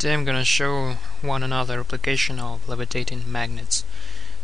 Today I'm gonna show one another application of levitating magnets.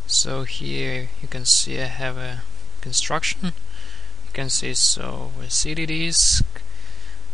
So here you can see I have a construction. You can see so a CD disk,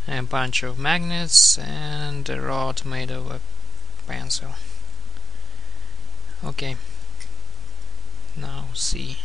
a bunch of magnets, and a rod made of a pencil. Okay. Now see.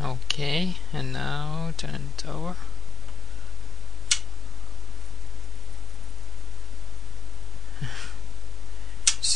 Okay, and now turn it over.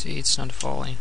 See, it's not falling.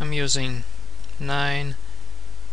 I'm using 9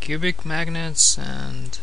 cubic magnets and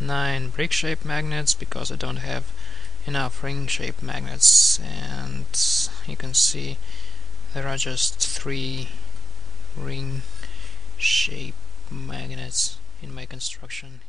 9 brick shaped magnets because I don't have enough ring shaped magnets and you can see there are just 3 ring shape magnets in my construction